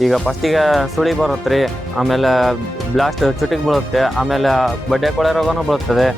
ಈಗ ಫಸ್ಟಿಗೆ ಸುಳಿ ಬರುತ್ತೆ ರೀ ಆಮೇಲೆ ಬ್ಲಾಸ್ಟ್ ಚುಟಿಗೆ ಬೀಳುತ್ತೆ, ಆಮೇಲೆ ಬಡ್ಡೆ ಕೊಳೆ ರೋಗನೂ ಬೀಳುತ್ತದೆ.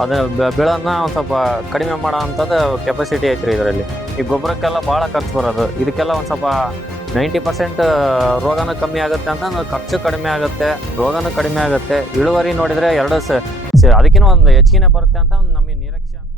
ಅದು ಬೀಳೋದನ್ನ ಒಂದು ಸ್ವಲ್ಪ ಕಡಿಮೆ ಮಾಡೋ ಅಂಥದ್ದು ಕೆಪಾಸಿಟಿ ಐತ್ರಿ ಇದರಲ್ಲಿ. ಈ ಗೊಬ್ಬರಕ್ಕೆಲ್ಲ ಭಾಳ ಖರ್ಚು ಬರೋದು. ಇದಕ್ಕೆಲ್ಲ ಒಂದು ಸ್ವಲ್ಪ ನೈಂಟಿ ಪರ್ಸೆಂಟ್ ರೋಗನೂ ಕಮ್ಮಿ ಆಗುತ್ತೆ ಅಂತ ಖರ್ಚು ಕಡಿಮೆ ಆಗುತ್ತೆ, ರೋಗನೂ ಕಡಿಮೆ ಆಗುತ್ತೆ. ಇಳುವರಿ ನೋಡಿದರೆ ಎರಡು ಸ- ಅದಕ್ಕಿಂತ ಒಂದು ಹೆಚ್ಚಿಗೆ ಬರುತ್ತೆ ಅಂತ ಒಂದು ನಮಗೆ ನಿರೀಕ್ಷೆ ಅಂತ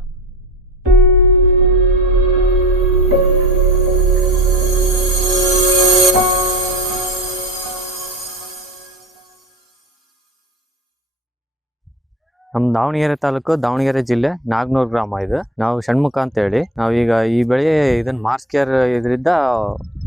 ನಮ್ಮ ದಾವಣಗೆರೆ ತಾಲೂಕು, ದಾವಣಗೆರೆ ಜಿಲ್ಲೆ ನಾಗನೂರು ಗ್ರಾಮ ಇದು. ನಾವು ಷಣ್ಮುಖ ಅಂತ ಹೇಳಿ ನಾವೀಗ ಈ ಬೆಳೆ ಇದನ್ನ ಮಾರ್ಸ್ ಕೇರ್ ಇದರಿಂದ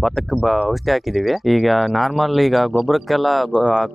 ಭತ್ತಕ್ಕೆ ಔಷಧಿ ಹಾಕಿದೀವಿ. ಈಗ ನಾರ್ಮಲ್ ಈಗ ಗೊಬ್ಬರಕ್ಕೆಲ್ಲ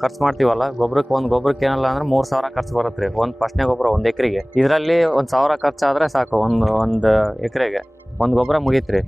ಖರ್ಚು ಮಾಡ್ತೀವಲ್ಲ ಗೊಬ್ಬರಕ್ಕೆ ಒಂದು ಗೊಬ್ಬರಕ್ಕೆ ಏನಲ್ಲ ಅಂದ್ರೆ ಮೂರ್ ಸಾವಿರ ಖರ್ಚು ಬರುತ್ತೆ ಒಂದು ಫಸ್ಟ್ನೇ ಗೊಬ್ಬರ ಒಂದು ಎಕರೆಗೆ. ಇದರಲ್ಲಿ ಒಂದು ಸಾವಿರ ಖರ್ಚಾದ್ರೆ ಸಾಕು, ಒಂದು ಒಂದು ಎಕರೆಗೆ. ಒಂದು ಗೊಬ್ಬರ ಮುಗೀತ್ರಿ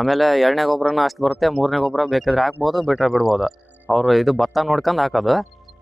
ಆಮೇಲೆ ಎರಡನೇ ಗೊಬ್ಬರನ ಅಷ್ಟು ಬರುತ್ತೆ, ಮೂರನೇ ಗೊಬ್ಬರ ಬೇಕಾದ್ರೆ ಹಾಕ್ಬೋದು, ಬಿಟ್ರೆ ಬಿಡ್ಬೋದು. ಅವರು ಇದು ಭತ್ತ ನೋಡ್ಕೊಂಡು ಹಾಕೋದು.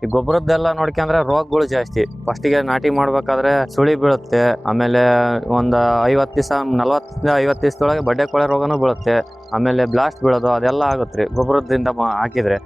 ಈ ಗೊಬ್ಬರದ್ದೆಲ್ಲ ನೋಡ್ಕೊಂಡ್ರೆ ರೋಗಗಳು ಜಾಸ್ತಿ. ಫಸ್ಟಿಗೆ ನಾಟಿ ಮಾಡ್ಬೇಕಾದ್ರೆ ಸುಳಿ ಬೀಳುತ್ತೆ. ಆಮೇಲೆ ಒಂದು ಐವತ್ತು ದಿವಸ ನಲ್ವತ್ತು ಐವತ್ತು ದಿವಸದೊಳಗೆ ಬಡ್ಡೆ ಕೊಳೆ ರೋಗನೂ ಬೀಳುತ್ತೆ. ಆಮೇಲೆ ಬ್ಲಾಸ್ಟ್ ಬೀಳೋದು, ಅದೆಲ್ಲ ಆಗುತ್ತೆ. ರೀ ಗೊಬ್ಬರದಿಂದ ಹಾಕಿದ್ರೆ.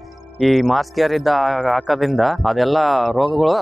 ಈ ಮಾಸ್ಕಿಯರಿದ್ದ ಹಾಕೋದ್ರಿಂದ ಅದೆಲ್ಲ ರೋಗಗಳು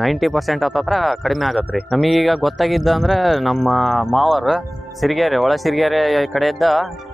ನೈಂಟಿ ಪರ್ಸೆಂಟ್ ಹತ್ತತ್ರ ಕಡಿಮೆ ಆಗತ್ತೆ ರೀ ನಮಗೀಗ ಗೊತ್ತಾಗಿದ್ದ ಅಂದ್ರೆ ನಮ್ಮ ಮಾವರು ಸಿರಿಗೆರೆ ಒಳ ಸಿರಿಗೆರೆ ಇದ್ದ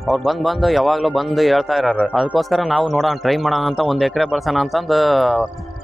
ಅವ್ರು ಬಂದು ಬಂದು ಯಾವಾಗಲೂ ಬಂದು ಹೇಳ್ತಾ ಇರೋರು ಅದಕ್ಕೋಸ್ಕರ ನಾವು ನೋಡೋಣ ಟ್ರೈ ಮಾಡೋಣ ಅಂತ ಒಂದು ಎಕರೆ ಬಳಸೋಣ ಅಂತಂದು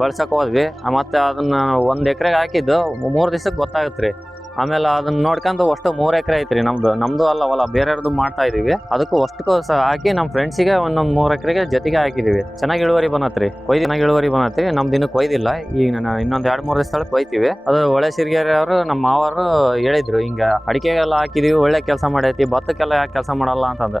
ಬಳಸಕ್ಕೆ ಹೋದ್ವಿ. ಮತ್ತು ಅದನ್ನ ಒಂದು ಎಕರೆಗೆ ಹಾಕಿದ್ದು ಮೂರು ದಿವ್ಸಕ್ಕೆ ಗೊತ್ತಾಗುತ್ತೆ ರೀ ಆಮೇಲೆ ಅದನ್ನ ನೋಡ್ಕೊಂಡು ಅಷ್ಟು ಮೂರು ಎಕರೆ ಐತ್ರಿ ನಮ್ದು. ನಮ್ದು ಅಲ್ಲ, ಹೊಲ ಬೇರೆಯವ್ರದ್ದು ಮಾಡ್ತಾ ಇದೀವಿ. ಅದಕ್ಕೂ ಅಷ್ಟಕ್ಕೂ ಹಾಕಿ ನಮ್ಮ ಫ್ರೆಂಡ್ಸಿಗೆ ಒಂದೊಂದು ಮೂರು ಎಕರೆಗೆ ಜೊತೆಗೆ ಹಾಕಿದೀವಿ. ಚೆನ್ನಾಗಿ ಇಳುವರಿ ಬಂದತ್ರಿ. ಕೊಯ್ದು ಚೆನ್ನಾಗಿ ಇಳುವರಿ ಬಂದತ್ರಿ. ನಮ್ದು ದಿನಕ್ಕೆ ಕೊಯ್ದಿಲ್ಲ. ಈಗ ನಾನು ಇನ್ನೊಂದು ಎರಡು ಮೂರು ದಿವಸ ಕೊಯ್ತೀವಿ. ಅದು ಒಳ್ಳೆ ಸಿರಿಗೆರೆ ಅವರು ನಮ್ಮ ಮಾವರು ಹೇಳಿದ್ರು, ಹಿಂಗ ಅಡಿಕೆಗೆಲ್ಲ ಹಾಕಿದೀವಿ, ಒಳ್ಳೆ ಕೆಲಸ ಮಾಡೈತಿ, ಭತ್ತಕ್ಕೆಲ್ಲ ಯಾಕೆ ಕೆಲಸ ಮಾಡಲ್ಲ? ಅಂತಂದ್ರೆ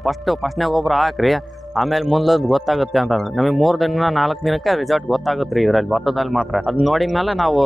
ಫಸ್ಟ್ ಫಸ್ಟ್ನೇ ಗೊಬ್ಬರ ಹಾಕ್ರಿ. ಆಮೇಲೆ ಮುಂದದ್ ಗೊತ್ತಾಗುತ್ತೆ ಅಂತ ನಮಗೆ ಮೂರ್ ದಿನ ನಾಲ್ಕು ದಿನಕ್ಕೆ ರಿಸಲ್ಟ್ ಗೊತ್ತಾಗುತ್ತೆ ರೀ ಇದ್ರಲ್ಲಿ ಭತ್ತದಲ್ಲಿ ಮಾತ್ರ. ಅದ್ ನೋಡಿದ ಮೇಲೆ ನಾವು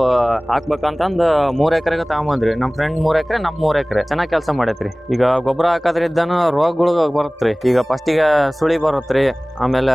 ಹಾಕ್ಬೇಕಂತಂದು ಮೂರ್ ಎಕರೆಗೆ ತಗೊಂಬಂದ್ರಿ ನಮ್ಮ ಫ್ರೆಂಡ್ ಮೂರ್ ಎಕರೆ, ನಮ್ ಮೂರ್ ಎಕರೆ. ಚೆನ್ನಾಗಿ ಕೆಲಸ ಮಾಡೈತ್ರಿ. ಈಗ ಗೊಬ್ಬರ ಹಾಕೋದ್ರಿಂದನು ರೋಗಗಳು ಬರುತ್ತೆ ಈಗ ಫಸ್ಟಿಗೆ ಸುಳಿ ಬರುತ್ತೆ ಆಮೇಲೆ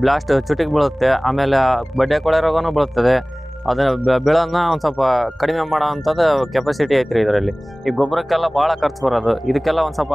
ಬ್ಲಾಸ್ಟ್ ಚುಟಿಗೆ ಬೀಳುತ್ತೆ. ಆಮೇಲೆ ಬಡ್ಡೆ ಕೊಳೆ ರೋಗನೂ ಬೀಳುತ್ತದೆ. ಅದನ್ನ ಬೆಳನ್ನ ಒಂದು ಸ್ವಲ್ಪ ಕಡಿಮೆ ಮಾಡೋ ಅಂಥದ್ದು ಕೆಪಾಸಿಟಿ ಐತ್ರಿ ಇದರಲ್ಲಿ. ಈ ಗೊಬ್ಬರಕ್ಕೆಲ್ಲ ಭಾಳ ಖರ್ಚು ಬರೋದು. ಇದಕ್ಕೆಲ್ಲ ಒಂದು ಸ್ವಲ್ಪ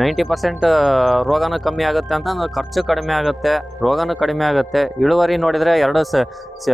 ನೈಂಟಿ ಪರ್ಸೆಂಟ್ ರೋಗನೂ ಕಮ್ಮಿ ಆಗುತ್ತೆ ಅಂತ ಖರ್ಚು ಕಡಿಮೆ ಆಗುತ್ತೆ, ರೋಗನೂ ಕಡಿಮೆ ಆಗುತ್ತೆ. ಇಳುವರಿ ನೋಡಿದ್ರೆ ಎರಡು ಸ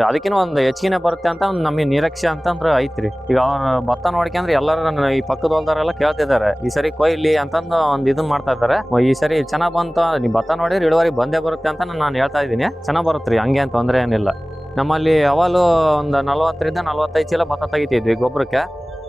ಅದಕ್ಕಿಂತ ಒಂದು ಹೆಚ್ಚಿಗೆ ಬರುತ್ತೆ ಅಂತ ಒಂದು ನಮಗೆ ನಿರೀಕ್ಷೆ ಅಂತಂದ್ರೆ ಐತ್ರಿ. ಈಗ ಅವ್ರು ಭತ್ತ ನೋಡ್ಕೊಂಡ್ರೆ ಎಲ್ಲರೂ ಈ ಪಕ್ಕದ ಹೊಲ್ದವರೆಲ್ಲ ಕೇಳ್ತಿದ್ದಾರೆ, ಈ ಸರಿ ಕೊಯ್ಲಿ ಅಂತಂದು ಒಂದು ಇದನ್ನ ಮಾಡ್ತಾ ಇದ್ದಾರೆ. ಈ ಸರಿ ಚೆನ್ನಾಗಿ ಬಂತು, ನೀವು ಭತ್ತ ನೋಡಿದ್ರೆ ಇಳುವರಿ ಬಂದೇ ಬರುತ್ತೆ ಅಂತ ನಾನು ಹೇಳ್ತಾ ಇದ್ದೀನಿ. ಚೆನ್ನಾಗಿ ಬರುತ್ತೆ ರೀ ಹಂಗೆ ಅಂತ ತೊಂದರೆ ಏನಿಲ್ಲ. ನಮ್ಮಲ್ಲಿ ಯಾವಾಗಲೂ ಒಂದು ನಲವತ್ತರಿಂದ ನಲವತ್ತೈದು ಚೀಲ ಭತ್ತ ತೆಗಿತಿದ್ವಿ ಗೊಬ್ಬರಕ್ಕೆ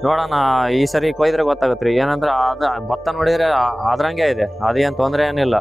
ನೋಡೋಣ ಈ ಸರಿ ಕೊಯ್ದ್ರೆ ಗೊತ್ತಾಗುತ್ತೆ ರೀ ಏನಂದ್ರೆ ಅದ ಭತ್ತ ನೋಡಿದ್ರೆ ಅದ್ರಂಗೆ ಇದೆ. ಅದೇನು ತೊಂದರೆ ಏನಿಲ್ಲ.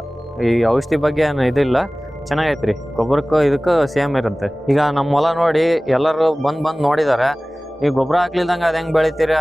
ಈ ಔಷಧಿ ಬಗ್ಗೆ ಏನು ಇದಿಲ್ಲ. ಚೆನ್ನಾಗೈತ್ರಿ. ಗೊಬ್ಬರಕ್ಕೂ ಇದಕ್ಕೂ ಸೇಮ್ ಇರುತ್ತೆ. ಈಗ ನಮ್ಮ ಹೊಲ ನೋಡಿ ಎಲ್ಲರೂ ಬಂದು ಬಂದು ನೋಡಿದ್ದಾರೆ ಈ ಗೊಬ್ಬರ ಹಾಕ್ಲಿಲ್ದಂಗೆ ಅದು ಹೆಂಗೆ ಬೆಳಿತೀರ?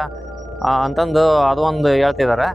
ಅಂತಂದು ಅದು ಒಂದು ಹೇಳ್ತಿದ್ದಾರೆ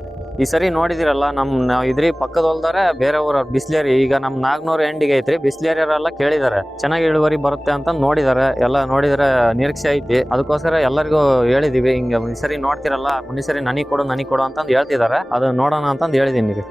ಈ ಸರಿ ನೋಡಿದಿರಲ್ಲ ನಮ್ಮ ಇದ್ರಿ ಪಕ್ಕದ ಹೊಲ್ದಾರೆ, ಬೇರೆ ಊರ ಬಿಸ್ಲೇರಿ, ಈಗ ನಮ್ಮ ನಾಗ್ನೂರು ಎಂಡಿಗೆ ಐತ್ರಿ. ಬಿಸ್ಲೇರಿಯರೆಲ್ಲ ಕೇಳಿದಾರೆ, ಚೆನ್ನಾಗಿ ಇಳುವರಿ ಬರುತ್ತೆ ಅಂತ ನೋಡಿದಾರೆ. ಎಲ್ಲ ನೋಡಿದ್ರೆ ನಿರೀಕ್ಷೆ ಐತಿ. ಅದಕ್ಕೋಸ್ಕರ ಎಲ್ಲರಿಗೂ ಹೇಳಿದೀವಿ, ಹಿಂಗೆ ಈ ಸರಿ ನೋಡ್ತಿರಲ್ಲ, ಮುಂದಿನ ಸರಿ ನನಗೆ ಕೊಡು ನನಗೆ ಕೊಡು ಅಂತಂದು ಹೇಳ್ತಿದ್ದಾರೆ ಅದು ನೋಡೋಣ ಅಂತಂದು ಹೇಳಿದೀನಿ ರೀ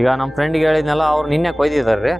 ಈಗ ನಮ್ಮ ಫ್ರೆಂಡ್ಗೆ ಹೇಳಿದ್ನೆಲ್ಲ, ಅವ್ರು ನಿನ್ನೆ ಕೊಯ್ದಿದ್ದಾರೆ ರೀ.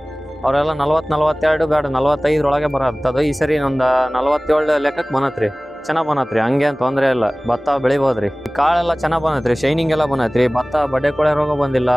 ಅವರೆಲ್ಲ ನಲ್ವತ್ತು ನಲ್ವತ್ತೆರಡು ಬೇಡ ನಲ್ವತ್ತೈದರೊಳಗೆ ಬರೋಂಥದ್ದು ಈ ಸರಿ ಒಂದು ನಲ್ವತ್ತೇಳು ಲೆಕ್ಕಕ್ಕೆ ಬಂದತ್ರಿ. ಚೆನ್ನಾಗಿ ಬಂದತ್ರಿ ಹಂಗೆ ತೊಂದರೆ ಇಲ್ಲ. ಭತ್ತ ಬೆಳಿಬೋದ್ರಿ. ಕಾಳೆಲ್ಲ ಚೆನ್ನಾಗಿ ಬಂದತ್ರಿ ಶೈನಿಂಗ್ ಎಲ್ಲ ಬಂದತ್ರಿ. ಭತ್ತ ಬಡ್ಡೆ ಕೊಳೆ ರೋಗ ಬಂದಿಲ್ಲ.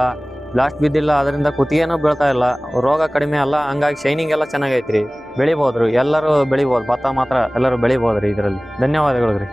ಬ್ಲಾಸ್ಟ್ ಬಿದ್ದಿಲ್ಲ, ಅದರಿಂದ ಕುತ್ತಿಗೆನೂ ಬೀಳ್ತಾ ಇಲ್ಲ. ರೋಗ ಕಡಿಮೆ ಅಲ್ಲ, ಹಂಗಾಗಿ ಶೈನಿಂಗ್ ಎಲ್ಲ ಚೆನ್ನಾಗೈತ್ರಿ. ಬೆಳಿಬೋದ್ರಿ, ಎಲ್ಲರೂ ಬೆಳಿಬೋದು, ಭತ್ತ ಮಾತ್ರ ಎಲ್ಲರೂ ಬೆಳಿಬೋದ್ರಿ ಇದರಲ್ಲಿ. ಧನ್ಯವಾದಗಳು ರೀ.